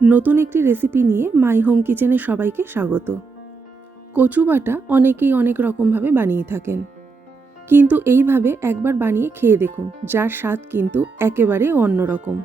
নতুন একটি রেসিপি নিয়ে মাই হোম কিচেনে সবাইকে স্বাগত। কচু বাটা অনেকেই অনেক রকমভাবে বানিয়ে থাকেন। কিন্তু এইভাবে একবার বানিয়ে খেয়ে দেখুন, যার স্বাদ কিন্তু একেবারে অন্যরকম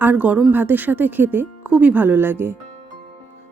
আর গরম ভাতের সাথে খেতে খুবই ভালো লাগে।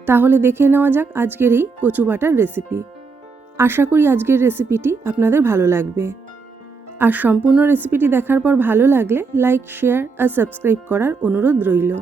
তাহলে দেখে নেওয়া যাক আজকের এই কচু বাটার রেসিপি আশা করি আজকের রেসিপিটি আপনাদের ভালো লাগবে। আর সম্পূর্ণ রেসিপিটি দেখার পর ভালো লাগলে লাইক শেয়ার আর সাবস্ক্রাইব করার অনুরোধ রইল।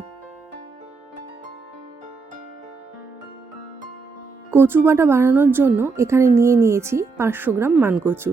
কচু বাটা বানানোর জন্য এখানে নিয়ে নিয়েছি পাঁচশো গ্রাম মানকচু।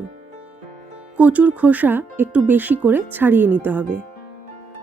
কচুর খোসা একটু বেশি করে ছাড়িয়ে নিতে হবে।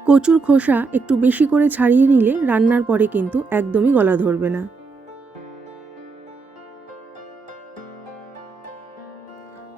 কচুর খোসা একটু বেশি করে ছাড়িয়ে নিলে রান্নার পরে কিন্তু একদমই গলা ধরবে না।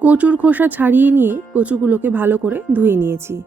কচুর খোসা ছাড়িয়ে নিয়ে কচুগুলোকে ভালো করে ধুয়ে নিয়েছি।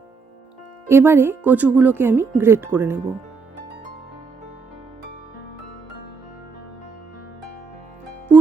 এবারে কচুগুলোকে আমি গ্রেট করে নেব।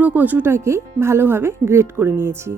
পুরো কচুটাকে ভালোভাবে গ্রেট করে নিয়েছি।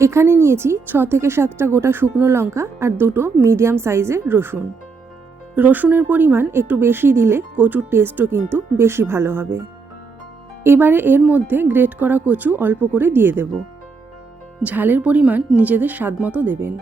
এখানে নিয়েছি ছ থেকে সাতটা গোটা শুকনো লঙ্কা আর দুটো মিডিয়াম সাইজের রসুন। রসুনের পরিমাণ একটু বেশি দিলে কচুর টেস্টও কিন্তু বেশি ভালো হবে। এবারে এর মধ্যে গ্রেট করা কচু অল্প করে দিয়ে দেব। ঝালের পরিমাণ নিজেদের স্বাদ মতো দেবেন।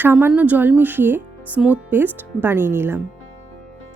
সামান্য জল মিশিয়ে স্মুথ পেস্ট বানিয়ে নিলাম।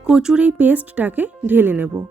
কচুর এই পেস্টটাকে ঢেলে নেব।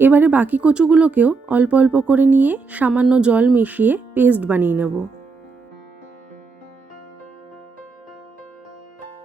এবারে বাকি কচুগুলোকেও অল্প অল্প করে নিয়ে সামান্য জল মিশিয়ে পেস্ট বানিয়ে নেব।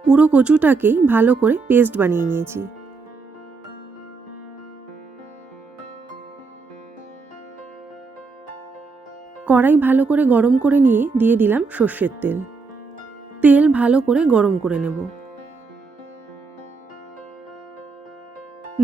পুরো কচুটাকেই ভালো করে পেস্ট বানিয়ে নিয়েছি। কড়াই ভালো করে গরম করে নিয়ে দিয়ে দিলাম সর্ষের তেল। তেল ভালো করে গরম করে নেব।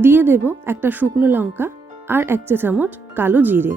দিয়ে দেব একটা শুকনো লঙ্কা আর এক চা চামচ কালো জিরে।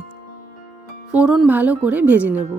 ফোড়ন ভালো করে ভেজে নেব।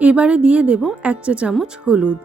এবারে দিয়ে দেব এক চা চামচ হলুদ।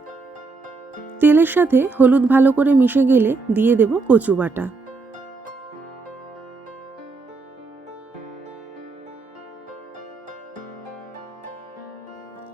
তেলের সাথে হলুদ ভালো করে মিশে গেলে দিয়ে দেব কচু বাটা।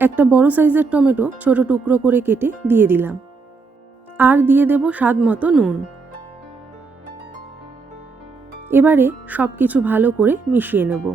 একটা বড় সাইজের টমেটো ছোট টুকরো করে কেটে দিয়ে দিলাম। আর দিয়ে দেব স্বাদ মতো নুন। এবারে সব কিছু ভালো করে মিশিয়ে নেব।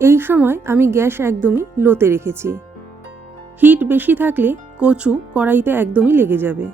এই সময় আমি গ্যাস একদমই লোতে রেখেছি। হিট বেশি থাকলে কচু কড়াইতে একদমই লেগে যাবে।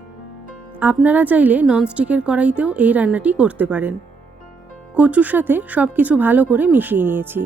আপনারা চাইলে ননস্টিকের কড়াইতেও এই রান্নাটি করতে পারেন। কচুর সাথে সব কিছু ভালো করে মিশিয়ে নিয়েছি।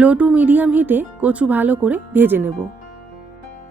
লো টু মিডিয়াম হিটে কচু ভালো করে ভেজে নেব।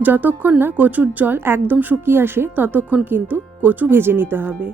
যতক্ষণ না কচুর জল একদম শুকিয়ে আসে, ততক্ষণ কিন্তু কচু ভেজে নিতে হবে।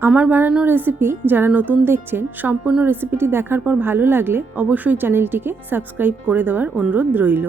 আমার বানানো রেসিপি যারা নতুন দেখছেন, সম্পূর্ণ রেসিপিটি দেখার পর ভালো লাগলে অবশ্যই চ্যানেলটিকে সাবস্ক্রাইব করে দেওয়ার অনুরোধ রইল।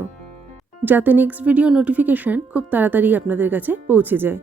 যাতে নেক্সট ভিডিও নোটিফিকেশান খুব তাড়াতাড়ি আপনাদের কাছে পৌঁছে যায়।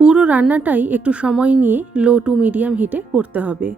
পুরো রান্নাটাই একটু সময় নিয়ে লো টু মিডিয়াম হিটে করতে হবে।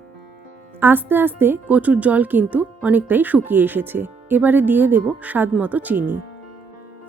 আস্তে আস্তে কচুর জল কিন্তু অনেকটাই শুকিয়ে এসেছে। এবারে দিয়ে দেব স্বাদ মতো চিনি।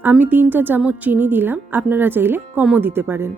আমি তিন চা চামচ চিনি দিলাম, আপনারা চাইলে কমও দিতে পারেন।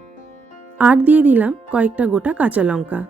আর দিয়ে দিলাম কয়েকটা গোটা কাঁচা লঙ্কা।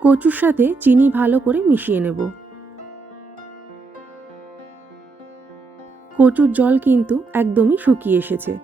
কচুর সাথে চিনি ভালো করে মিশিয়ে নেব। কচুর জল কিন্তু একদমই শুকিয়ে এসেছে।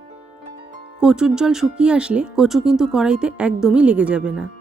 কচুর জল শুকিয়ে আসলে কচু কিন্তু কড়াইতে একদমই লেগে যাবে না।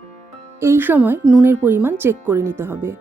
এই সময় নুনের পরিমাণ চেক করে নিতে হবে।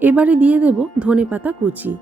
এবারে দিয়ে দেব ধনে পাতা কুচি।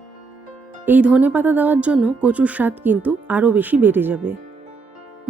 এই ধনে পাতা দেওয়ার জন্য কচুর স্বাদ কিন্তু আরও বেশি বেড়ে যাবে।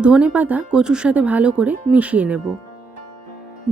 ধনে পাতা কচুর সাথে ভালো করে মিশিয়ে নেব।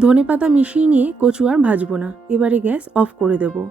ধনে পাতা মিশিয়ে নিয়ে কচু আর ভাজবো না। এবারে গ্যাস অফ করে দেব।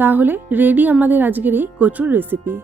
তাহলে রেডি আমাদের আজকের এই কচুর রেসিপি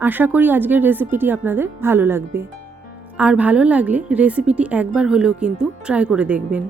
আশা করি আজকের রেসিপিটি আপনাদের ভালো লাগবে। আর ভালো লাগলে রেসিপিটি একবার হলেও কিন্তু ট্রাই করে দেখবেন।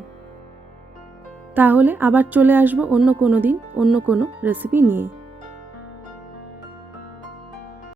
তাহলে আবার চলে আসব অন্য কোনো দিন অন্য কোনো রেসিপি নিয়ে।